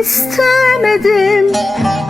istemedim.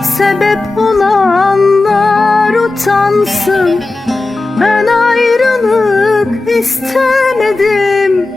Sebep olanlar utansın. Ben ayrılık istemedim.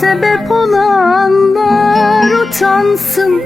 Sebep olanlar utansın.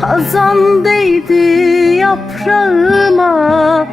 Hazan değdi yaprağıma.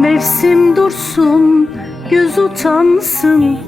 Mevsim dursun göz utansın.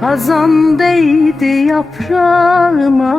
Hazan değdi yaprağıma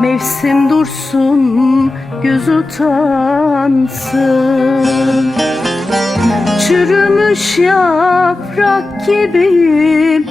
Mevsim dursun göz utansın. Çürümüş yaprak gibiyim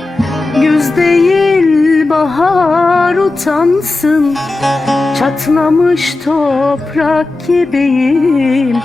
Güz değil bahar utansın. Çatlamış toprak gibiyim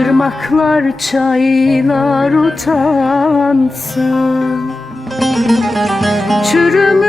Irmaklar çaylar utansın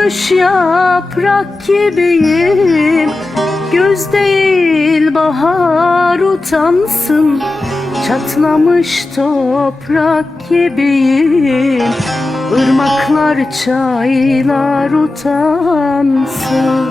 Çürümüş yaprak gibiyim. Göz değil bahar utansın. Çatlamış toprak gibiyim. Irmaklar çaylar utansın